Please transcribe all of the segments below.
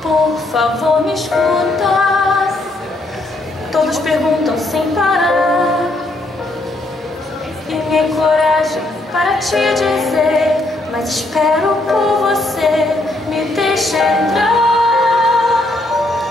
Por favor, me escuta. Todos perguntam sem parar. E me coragem para te dizer. Mas espero por você. Me deixe entrar.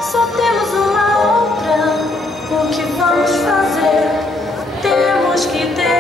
Só temos uma outra. O que vamos fazer? Temos que ter.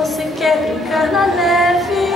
Você quer brincar na neve?